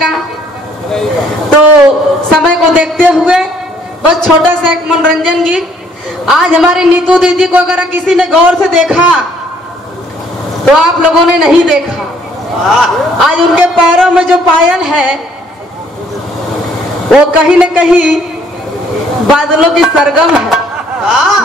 का। तो समय को देखते हुए बस छोटा सा एक मनोरंजन गीत। आज हमारी नीतू दीदी को अगर किसी ने गौर से देखा तो आप लोगों ने नहीं देखा। आज उनके पैरों में जो पायल है, वो कहीं न कहीं बादलों की सरगम है।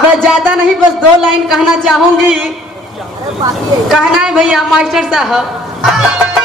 मैं ज़्यादा नहीं, बस दो लाइन कहना चाहूँगी। कहना है भैया, मास्टर साहब।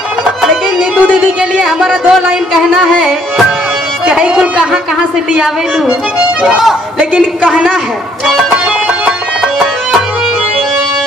नीतू दीदी के लिए हमारा दो लाइन कहना है कहीं कुल कहाँ कहाँ से लियावे लू? लेकिन कहना है,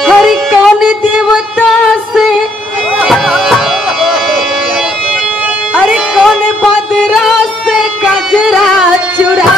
हरि कौन देवता से? अरे कौन बदरा से कजरा चुरावे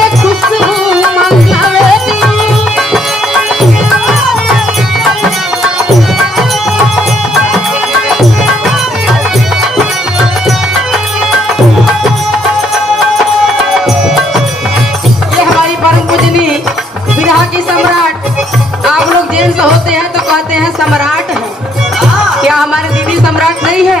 तो कहते हैं, सम्राट। है क्या हमारे दीदी सम्राट नहीं है?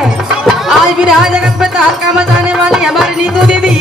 आज भी रहा जगत पे तहलका मचाने वाली हमारी नीतू दीदी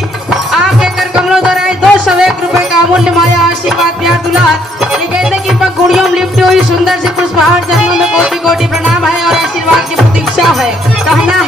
आपके कर कमलों द्वारा दो सौ एक रुपए का अमूल्य माया आशीर्वाद प्यार दुलार। ये कहते कि में लिपटी हुई सुंदर से पुष्पहार जन्मों में कोटि कोटि प्रणाम है और आशीर्वाद की प्रतीक्षा है। कहना है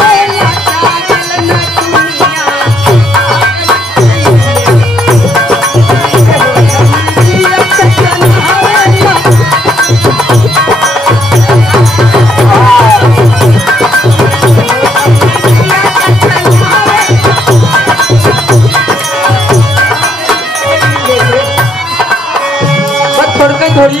थोड़ी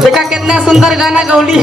देखा कितना सुंदर गाना गौली।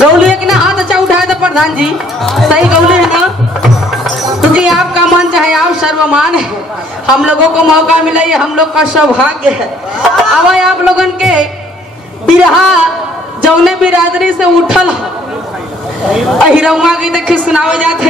गौली है कि ना हाथ अच्छा उठाए तो प्रधान जी सही गौली है ना? क्योंकि आपका मन चाहे आप सर्वमान है। हम लोगों को मौका मिला, ये हम लोग का सौभाग्य है। अब आप लोगन के बिरहा, जौने बिरादरी से उठल। अहिरवा के देखे सुनावे जाते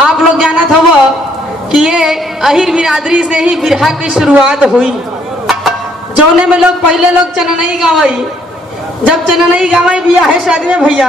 आप लोग जाना था वो कि ये अहिर बिरादरी से ही बिरहा की शुरुआत हुई। जौने में लोग, पहले लोग चना नहीं गावई। जब चना नहीं गावई बिया है शादी में भैया।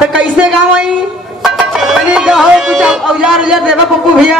तो कैसे गावई? अरे कहो कुछ औज़ार औज़ार देवा पप्पू भैया।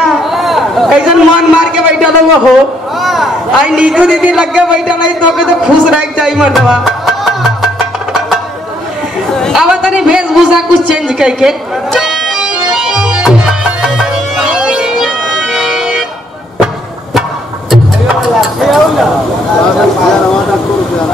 कैसन मान मार के बैठा लोग हो। आई नीतू दीदी लग के बैठा नहीं तो के तो खुश रह चाहिए मर्दवा अब तनी वेशभूषा कुछ चेंज करके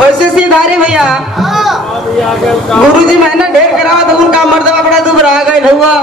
वैसे सीधारे भैया। गुरु जी मैंने ढेर करावा तो उनका मर्दवा बड़ा दुबरा गए हुआ।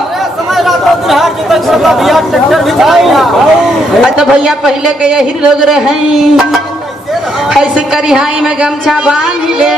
अच्छा भैया, पहले के यही लोग रहे ऐसे करिहाई में गमछा बाँध ले।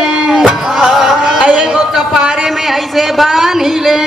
एगो कपारे में ऐसे बाँध ले।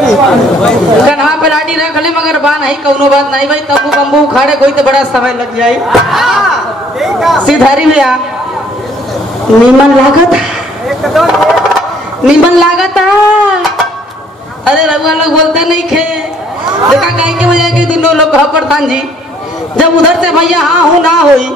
कन्हा पे लाठी रख ले मगर बान है कौनो बात नहीं भाई। तंबू बम्बू उखाड़े कोई तो बड़ा समय लग जाए। सीधारी भैया नीमन लागत नीमन लागत अरे रघुआ लोग बोलते नहीं खे। देखा कहीं के वजह के दोनों लोग कहा प्रधान जी जब उधर से भैया हाँ हूँ ना होई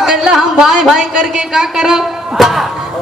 अकेला हम भाई भाई करके का करब?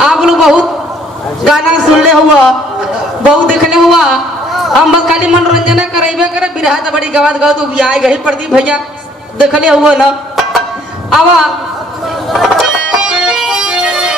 आप लोग बहुत गाना सुनले हुआ, बहुत देखले हुआ। हम बस खाली मनोरंजन करेबे करे बिरहा बड़ी गवाद गवा तो आए गए। प्रदीप भैया देखले हुआ ना। अब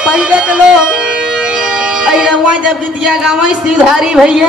पहले तो लोग जब विद्या गावा सिधारी भैया।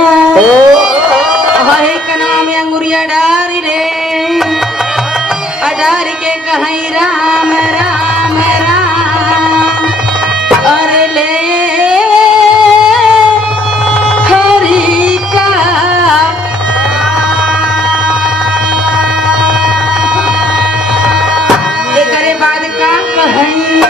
हरे कनवा में अंगुरिया डारी रे। अडारी के कहीं राम राम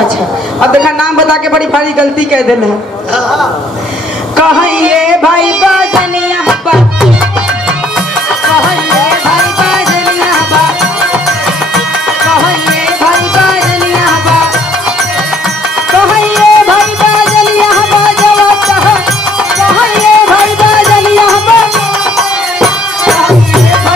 अच्छा अच्छा। अब तो देखा नाम बता के बड़ी भारी गलती कह दिल है।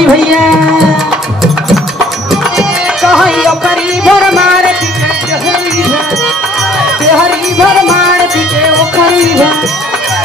करी भैया। कहियो करी भर मार हरी भर। मार के ओखरी भर।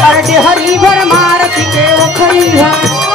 अरे हरी भर मार के ओखरी भर।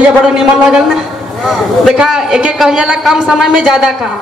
भैया बड़ा निमन लगल ना। देखा एक एक कह जाला कम समय में ज़्यादा काम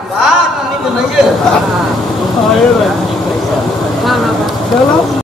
हाँ, हाँ, हाँ। चलो।